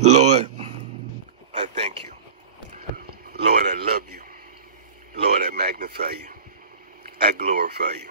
Lord, I thank you. Lord, I love you. Lord, I magnify you. I glorify you.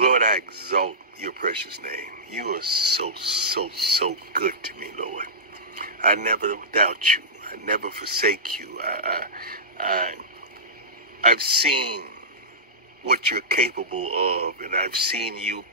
Lord, I exalt your precious name. You are so, so, so good to me, Lord. I never doubt you. I never forsake you. I, I, I, I've seen what you're capable of, and I've seen you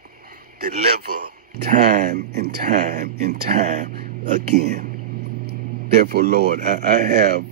deliver time and time and time again. Therefore, Lord, I, I have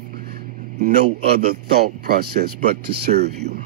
no other thought process but to serve you,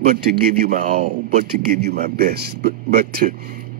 but to give you my all, but to give you my best, but but to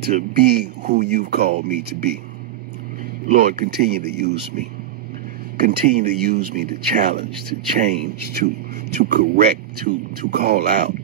to be who you've called me to be. Lord, continue to use me. Continue to use me to challenge, to change, to to correct, to to call out.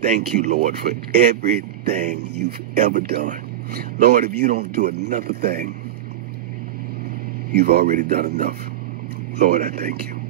Thank you, Lord, for everything you've ever done. Lord, if you don't do another thing, you've already done enough. Lord, I thank you.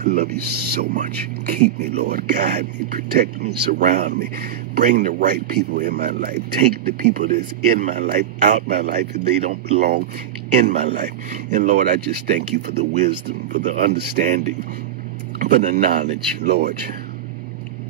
I love you so much. Keep me, Lord. Guide me, protect me, surround me. Bring the right people in my life. Take the people that's in my life out my life if they don't belong in my life. And Lord, I just thank you for the wisdom, for the understanding, for the knowledge, Lord.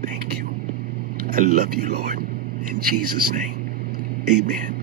Thank you. I love you, Lord. In Jesus' name, amen.